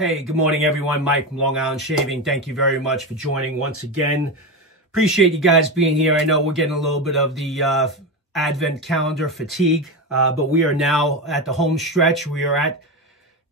Hey, good morning, everyone. Mike from Long Island Shaving. Thank you very much for joining once again. Appreciate you guys being here. I know we're getting a little bit of the uh, Advent calendar fatigue, uh, but we are now at the home stretch. We are at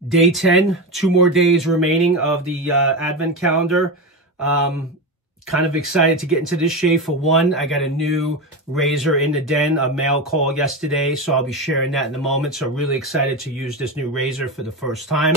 day 10, two more days remaining of the uh, Advent calendar. Um, kind of excited to get into this shave. For one, I got a new razor in the den, a mail call yesterday, so I'll be sharing that in a moment. So really excited to use this new razor for the first time.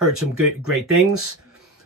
Heard some good, great things.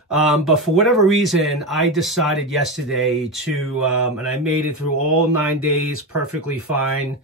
Um, but for whatever reason, I decided yesterday to, um, and I made it through all nine days perfectly fine,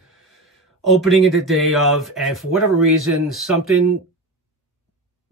opening it the day of, and for whatever reason, something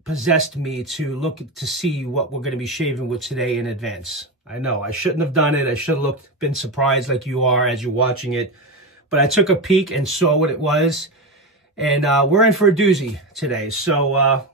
possessed me to look to see what we're going to be shaving with today in advance. I know I shouldn't have done it. I should have looked, been surprised like you are as you're watching it. But I took a peek and saw what it was. And uh, we're in for a doozy today. So, uh,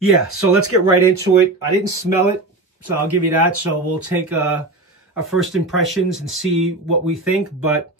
yeah, so let's get right into it. I didn't smell it, so I'll give you that. So we'll take uh, our first impressions and see what we think. But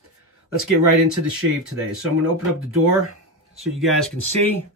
let's get right into the shave today. So I'm going to open up the door so you guys can see.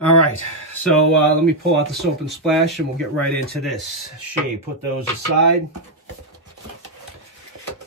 All right, so uh, let me pull out the soap and splash and we'll get right into this shave. Put those aside.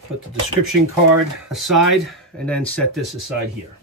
Put the description card aside and then set this aside here.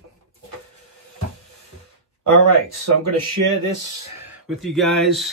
All right, so I'm going to share this with you guys.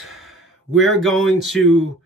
We're going to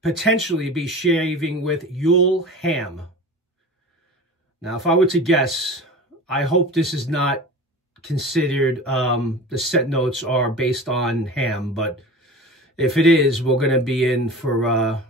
potentially be shaving with Yule ham. Now, if I were to guess, I hope this is not considered um, the set notes are based on ham, but if it is, we're going to be in for uh,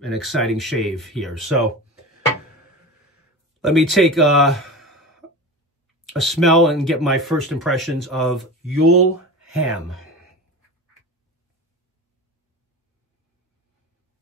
an exciting shave here. So let me take uh, a smell and get my first impressions of Yule ham.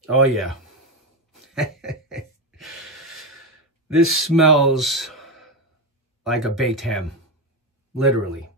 Oh, yeah. this smells like a baked ham. Literally.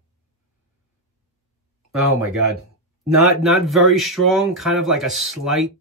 Oh my God. Not, not very strong, kind of like a slight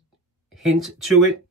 hint to it.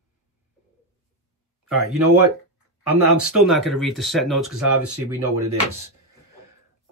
All right, you know what? I'm, I'm still not going to read the set notes because obviously we know what it is.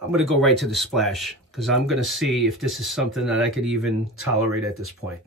I'm going to go right to the splash because I'm going to see if this is something that I could even tolerate at this point.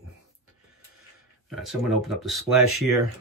All right, so I'm going to open up the splash here.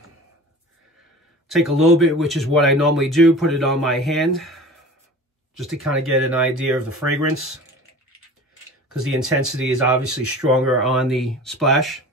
Take a little bit, which is what I normally do, put it on my hand just to kind of get an idea of the fragrance because the intensity is obviously stronger on the splash.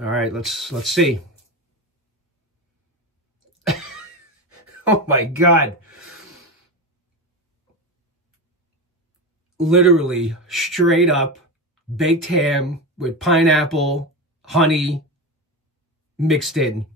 All right, let's let's see. Oh my God. Literally straight up baked ham with pineapple, honey mixed in.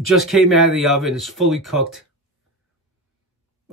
Just came out of the oven, it's fully cooked.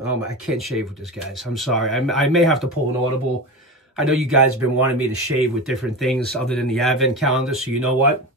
Um, I can't shave with this, guys. I'm sorry. I, I may have to pull an audible. I know you guys have been wanting me to shave with different things other than the advent calendar. So you know what?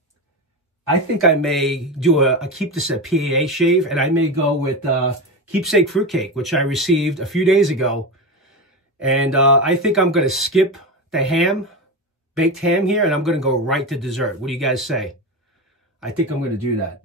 I think I may do a, a keep this a PAA shave, and I may go with uh, keepsake fruitcake, which I received a few days ago. And uh, I think I'm going to skip the ham, baked ham here, and I'm going to go right to dessert. What do you guys say? I think I'm going to do that.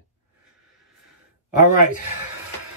All right,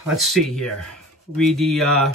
let's see here read the uh,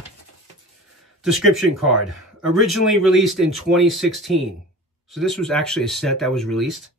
description card. Originally released in 2016. So this was actually a set that was released.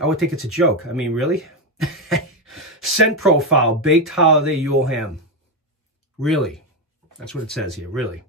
I would think it's a joke. I mean, really? Scent profile, baked holiday Yule ham. Really? That's what it says here, really.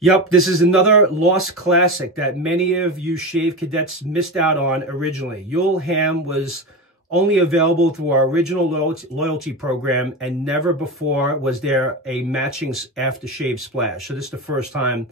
Yep, this is another lost classic that many of you shave cadets missed out on originally. Yule ham was only available through our original loyalty program and never before was there a matching aftershave splash. So this is the first time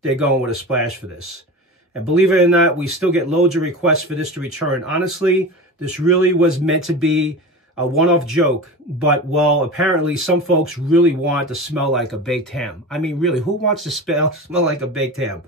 they're going with a splash for this. And believe it or not, we still get loads of requests for this to return. Honestly, this really was meant to be a one-off joke, but well, apparently some folks really want to smell like a baked ham. I mean, really, who wants to smell, smell like a baked ham?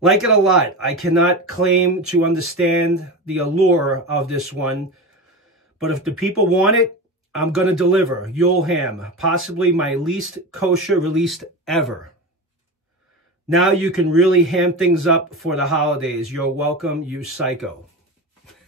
Like it a lot. I cannot claim to understand the allure of this one, but if the people want it, I'm going to deliver Yule Ham, possibly my least kosher released ever. Now you can really ham things up for the holidays. You're welcome, you psycho.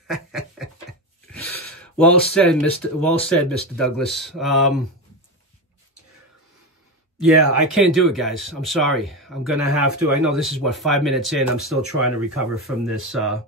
well said, Mr. Well said, Mr. Douglas. Um, Yeah, I can't do it, guys. I'm sorry. I'm going to have to. I know this is, what, five minutes in. I'm still trying to recover from this uh,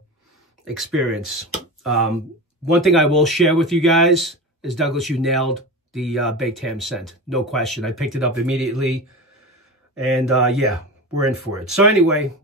experience. Um, one thing I will share with you guys is, Douglas, you nailed the uh, baked ham scent. No question. I picked it up immediately. And, uh, yeah, we're in for it. So anyway,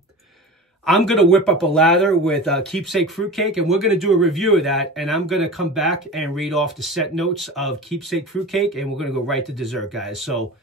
I'm going to whip up a lather with uh, Keepsake Fruitcake, and we're going to do a review of that. And I'm going to come back and read off the set notes of Keepsake Fruitcake, and we're going to go right to dessert, guys. So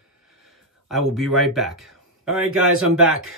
I will be right back. All right, guys, I'm back.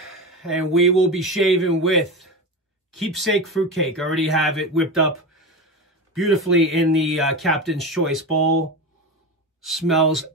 And we will be shaving with Keepsake Fruitcake. I already have it whipped up beautifully in the uh, Captain's Choice bowl. Smells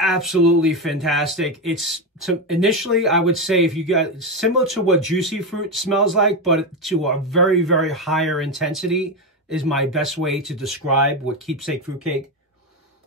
absolutely fantastic. It's to, initially, I would say if you got similar to what juicy fruit smells like, but to a very, very higher intensity is my best way to describe what keepsake fruitcake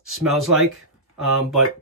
smells like. Um, but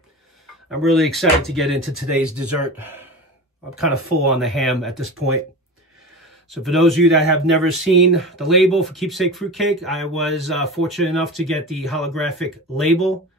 I'm really excited to get into today's dessert. I'm kind of full on the ham at this point. So for those of you that have never seen the label for Keepsake Fruitcake, I was uh, fortunate enough to get the holographic label.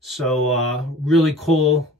So uh, really cool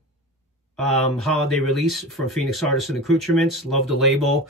um, holiday release from Phoenix Artisan Accoutrements. Love the label.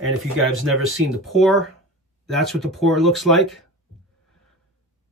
And if you guys never seen the pour, that's what the pour looks like.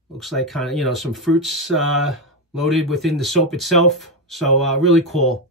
Looks like kind of, you know, some fruits uh, loaded within the soap itself. So uh, really cool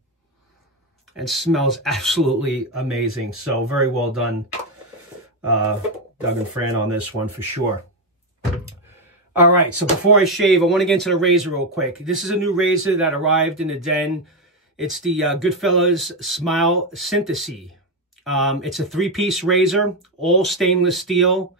and smells absolutely amazing. So very well done, uh, Doug and Fran on this one for sure. All right, so before I shave, I want to get into the razor real quick. This is a new razor that arrived in the den. It's the uh, Goodfellas Smile Synthesis. Um, it's a three-piece razor, all stainless steel.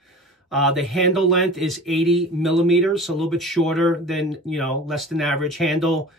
Uh, the handle length is 80 millimeters, so a little bit shorter than, you know, less than average handle.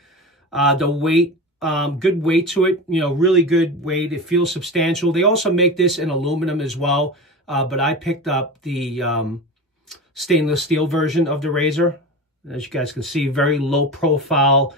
Uh, the weight, um, good weight to it, you know, really good weight. It feels substantial. They also make this in aluminum as well, uh, but I picked up the um, stainless steel version of the razor. As you guys can see, very low profile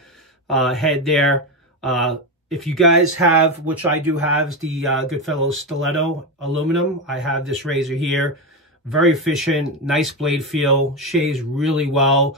uh, head there. Uh, if you guys have, which I do have, is the uh, Goodfellas Stiletto aluminum. I have this razor here. Very efficient, nice blade feel, shaves really well.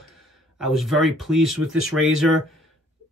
I was very pleased with this razor.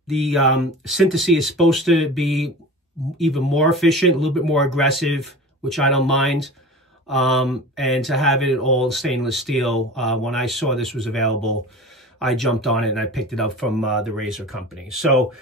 The um, synthesis is supposed to be even more efficient, a little bit more aggressive, which I don't mind. Um, and to have it all stainless steel, uh, when I saw this was available, I jumped on it and I picked it up from uh, the Razor Company. So,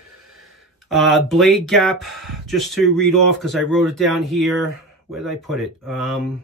uh, blade gap, just to read off, because I wrote it down here. Where did I put it? Um,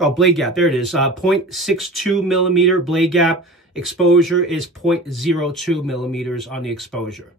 oh, blade gap, there it is. Uh, 0.62 millimeter blade gap exposure is 0.02 millimeters on the exposure.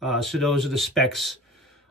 Uh, so those are the specs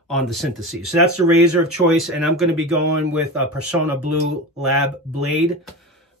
on the synthesis. So that's the razor of choice, and I'm going to be going with a Personna Blue Lab blade.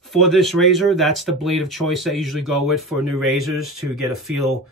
For this razor, that's the blade of choice I usually go with for new razors to get a feel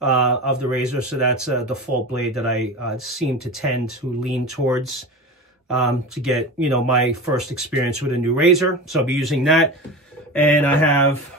uh, of the razor. So that's a default blade that I uh, seem to tend to lean towards um, to get, you know, my first experience with a new razor. So I'll be using that. And I have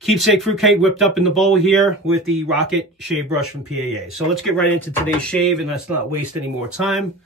Keepsake Fruitcake whipped up in the bowl here with the Rocket Shave Brush from PAA. So let's get right into today's shave and let's not waste any more time.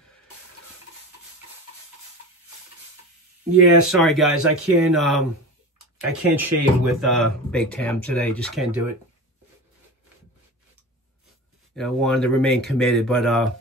Yeah, sorry guys, I can't um I can't shave with uh baked ham today. Just can't do it. I wanted to remain committed, but uh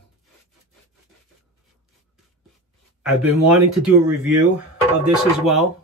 I've been wanting to do a review of this as well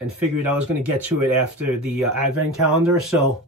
and figured I was going to get to it after the uh, advent calendar. So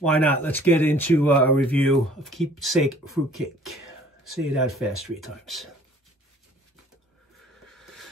why not? Let's get into uh, a review of Keepsake Fruitcake. Say that fast three times.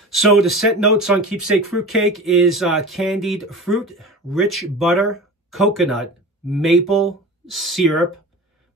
So the set notes on Keepsake Fruitcake is uh, candied fruit, rich butter, coconut, maple, syrup,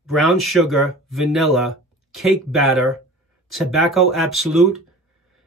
brown sugar, vanilla, cake batter, tobacco absolute,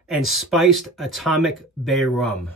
and spiced atomic bay rum.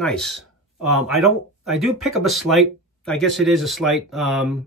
Nice. Um, I don't, I do pick up a slight, I guess it is a slight um,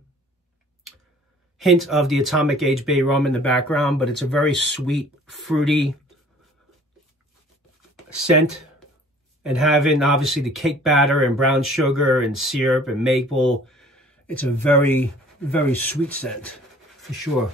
hint of the Atomic Age Bay rum in the background, but it's a very sweet, fruity scent. And having, obviously, the cake batter and brown sugar and syrup and maple, it's a very, very sweet scent, for sure.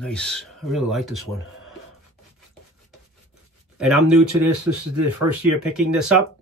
Nice. I really like this one. And I'm new to this. This is the first year picking this up.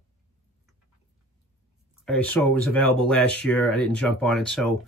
I saw it was available last year. I didn't jump on it. So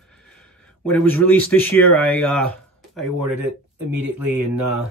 when it was released this year, I uh, I ordered it immediately and uh,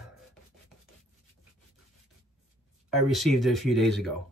I received it a few days ago.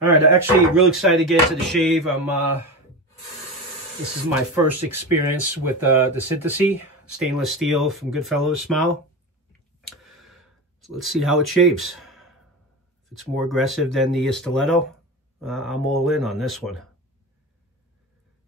All right, I'm actually really excited to get to the shave. I'm uh, this is my first experience with uh, the Synthes stainless steel from Goodfellas Smile. So let's see how it shapes. If it's more aggressive than the Stiletto, uh, I'm all in on this one.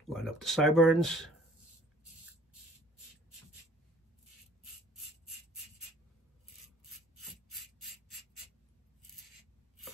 Line up the sideburns.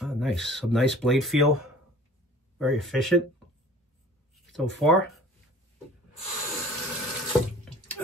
Oh, nice. Some nice blade feel. Very efficient so far.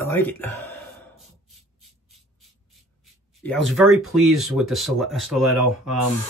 I like it. Yeah, I was very pleased with the stiletto. Um,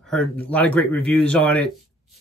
heard a lot of great reviews on it,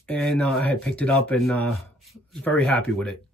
and uh, I had picked it up and uh, was very happy with it.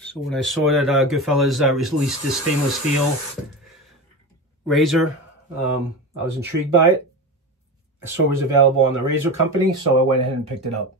So when I saw that uh, Goodfellas uh, released this stainless steel razor, um, I was intrigued by it. I saw it was available on the Razor Company, so I went ahead and picked it up.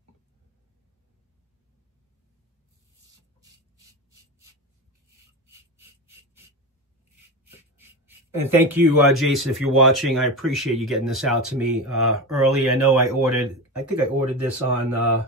And thank you, uh, Jason, if you're watching. I appreciate you getting this out to me uh, early. I know I ordered, I think I ordered this on uh,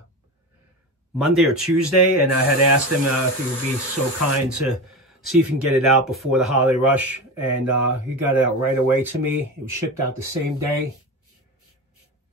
Monday or Tuesday, and I had asked him uh, if he would be so kind to see if he can get it out before the holiday rush. And uh, he got it out right away to me. It was shipped out the same day.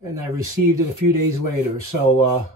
And I received it a few days later. So, uh,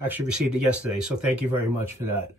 actually received it yesterday. So thank you very much for that.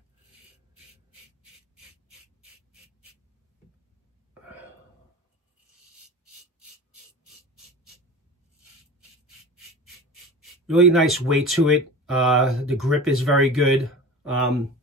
Really nice weight to it. Uh, the grip is very good. Um,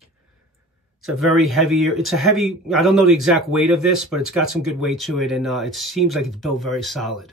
it's a very heavy, it's a heavy, I don't know the exact weight of this, but it's got some good weight to it and uh, it seems like it's built very solid.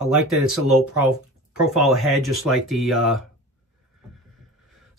I like that it's a low pro profile head, just like the uh,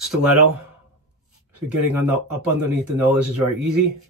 stiletto. So getting on the, up underneath the nose is very easy.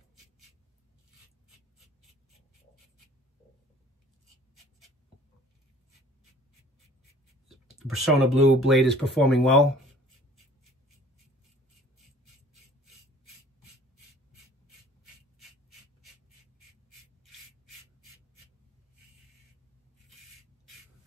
The Personna Blue blade is performing well.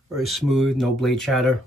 Very smooth, no blade chatter.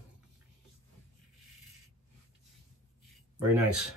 Very nice.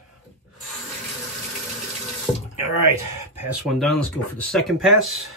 All right, pass one done. Let's go for the second pass.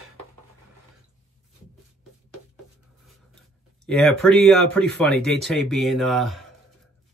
Yeah, pretty uh, pretty funny. Date being uh,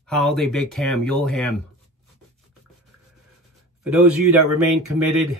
holiday baked ham, Yule ham. For those of you that remain committed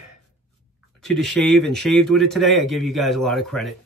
to the shave and shaved with it today, I give you guys a lot of credit.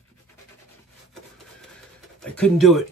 I couldn't do it.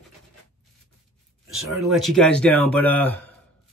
Sorry to let you guys down, but uh,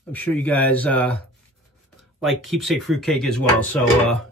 I'm sure you guys uh, like keepsake fruitcake as well. So uh,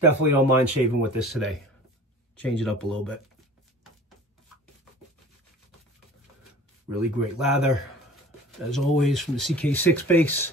definitely don't mind shaving with this today. Change it up a little bit. Really great lather, as always, from the CK6 base.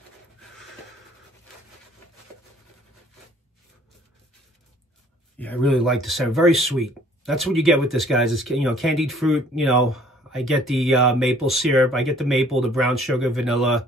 Yeah, I really like the scent. Very sweet. That's what you get with this, guys. It's, you know, candied fruit, you know, I get the uh, maple syrup. I get the maple, the brown sugar, vanilla,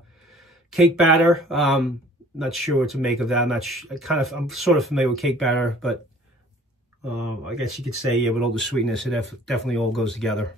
cake batter. Um, not sure what to make of that. I'm not I kind of, I'm sort of familiar with cake batter, but uh, I guess you could say, yeah, with all the sweetness, it def definitely all goes together.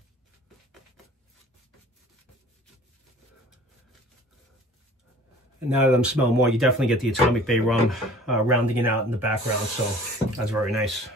And now that I'm smelling more, you definitely get the Atomic Bay rum uh, rounding it out in the background. So that's very nice.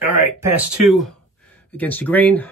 All right, pass two against the grain.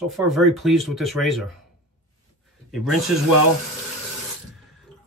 So far, very pleased with this razor. It rinses well.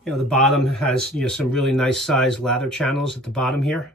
You know, the bottom has, you know, some really nice sized lather channels at the bottom here.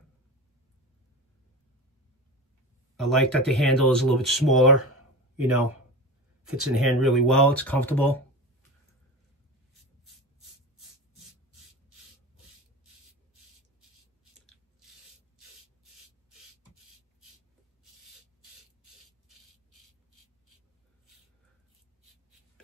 I like that the handle is a little bit smaller. you know, fits in hand really well. It's comfortable.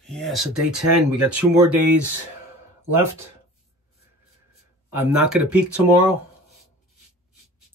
Yeah, so day 10, we got two more days left. I'm not going to peak tomorrow.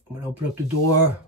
I'm going to open up the door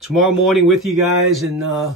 tomorrow morning with you guys and uh,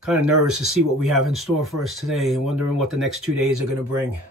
kind of nervous to see what we have in store for us today and wondering what the next two days are going to bring.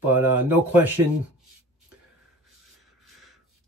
But uh, no question,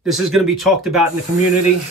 this is going to be talked about in the community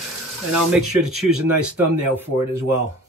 and I'll make sure to choose a nice thumbnail for it as well.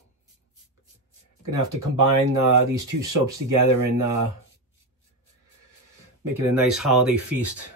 Gonna have to combine uh, these two soaps together and uh, make it a nice holiday feast.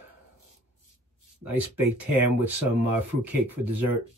Nice baked ham with some uh, fruit cake for dessert.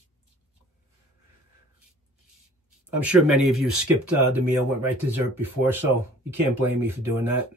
I'm sure many of you skipped uh, the meal, went right to dessert before, so you can't blame me for doing that.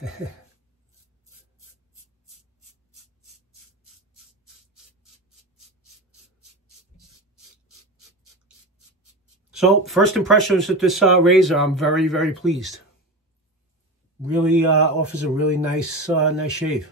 So first impressions with this uh, razor, I'm very, very pleased. Really uh, offers a really nice, uh, nice shave.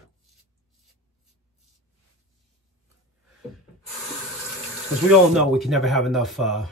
As we all know, we can never have enough uh,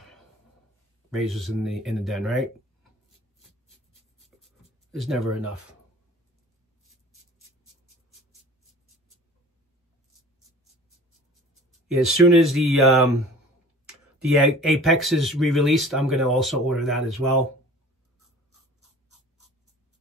razors in the in the den, right? There's never enough. Yeah, as soon as the um, the Apex is re-released. I'm going to also order that as well.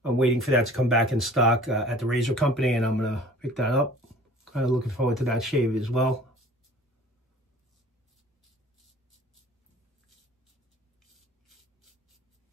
I'm waiting for that to come back in stock uh, at the Razor Company, and I'm going to pick that up. Kind of looking forward to that shave as well.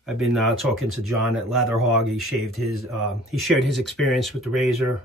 I've been uh, talking to John at Latherhog. He shaved his, uh, he shared his experience with the razor.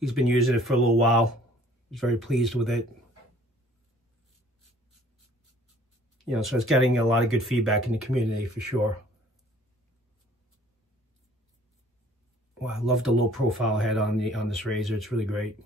He's been using it for a little while. He's very pleased with it. You know, so it's getting a lot of good feedback in the community for sure. Well, I love the low profile head on the on this razor. It's really great.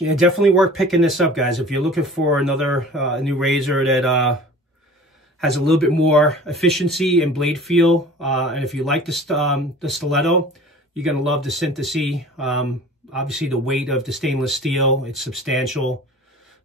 Yeah, definitely worth picking this up, guys. If you're looking for another uh, new razor that uh, has a little bit more efficiency and blade feel, uh, and if you like the, um, the stiletto, you're going to love the Synthes. Um, obviously the weight of the stainless steel, it's substantial.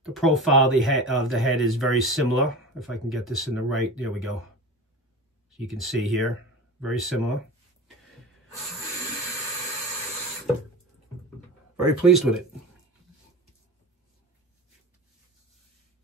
The profile of the head, is very similar. If I can get this in the right, there we go. So you can see here, very similar. Very pleased with it.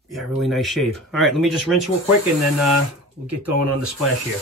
Yeah, really nice shave. All right, let me just rinse real quick and then uh, we'll get going on the splash here.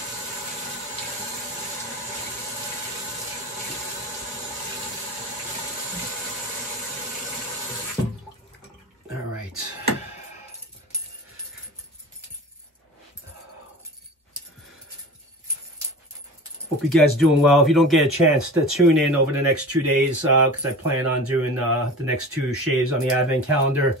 Hope you guys doing well. If you don't get a chance to tune in over the next two days, because uh, I plan on doing uh, the next two shaves on the Advent calendar.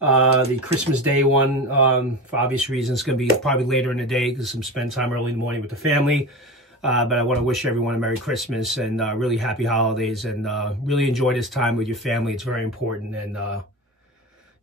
Uh, the Christmas Day one, um, for obvious reasons, going to be probably later in the day because I'm spending time early in the morning with the family. Uh, but I want to wish everyone a Merry Christmas and uh, really happy holidays and uh, really enjoy this time with your family. It's very important. And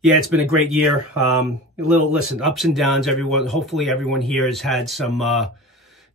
yeah, it's been a great year. Um, a little, listen, ups and downs. Everyone, hopefully everyone here has had some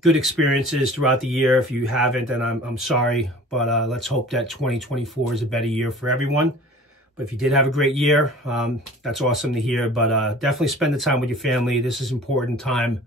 good experiences throughout the year. If you haven't, then I'm, I'm sorry. But uh, let's hope that 2024 is a better year for everyone. But if you did have a great year, um, that's awesome to hear. But uh, definitely spend the time with your family. This is important time.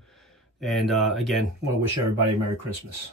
And uh, again, want to wish everybody a Merry Christmas.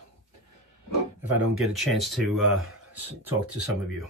If I don't get a chance to uh, talk to some of you.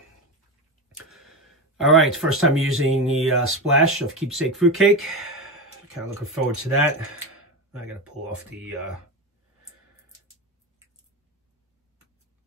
All right, first time using the uh, splash of Keepsake Fruitcake. Kind of looking forward to that. I got to pull off the uh,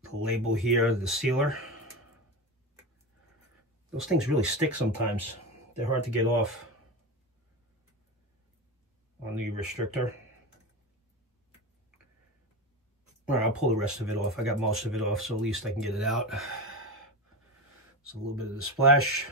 the label here, the sealer. Those things really stick sometimes. They're hard to get off on the restrictor. All right, I'll pull the rest of it off. I got most of it off, so at least I can get it out. It's a little bit of the splash.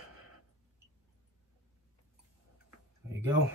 There you go.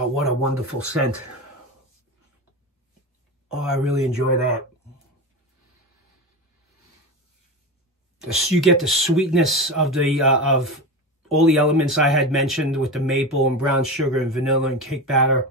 Wow, what a wonderful scent. Oh, I really enjoy that. You get the sweetness of the uh, of all the elements I had mentioned with the maple and brown sugar and vanilla and cake batter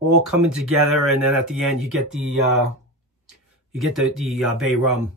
all coming together. And then at the end, you get the uh, you get the, the uh, bay rum,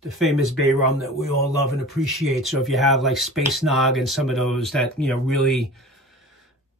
the famous bay rum that we all love and appreciate. So if you have like Space Nog and some of those that, you know, really,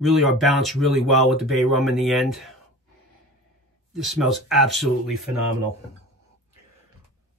really are balanced really well with the bay rum in the end, this smells absolutely phenomenal.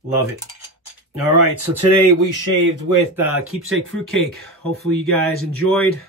Love it. All right, so today we shaved with uh, Keepsake Fruitcake. Hopefully you guys enjoyed.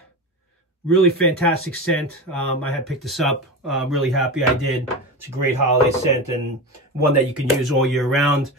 Really fantastic scent. Um, I had picked this up. Uh, really happy I did. It's a great holiday scent and one that you can use all year round.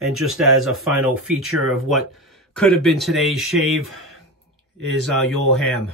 And just as a final feature of what could have been today's shave is uh, Yule Ham,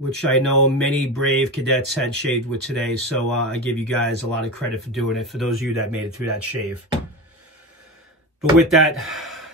which I know many brave cadets had shaved with today. So uh, I give you guys a lot of credit for doing it, for those of you that made it through that shave. But with that,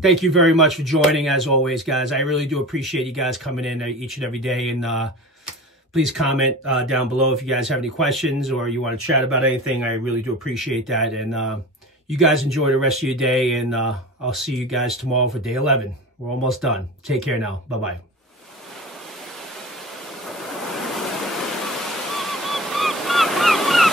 thank you very much for joining as always, guys. I really do appreciate you guys coming in each and every day. And uh, please comment uh, down below if you guys have any questions or you want to chat about anything. I really do appreciate that. And uh, you guys enjoy the rest of your day. And uh, I'll see you guys tomorrow for day 11. We're almost done. Take care now. Bye-bye.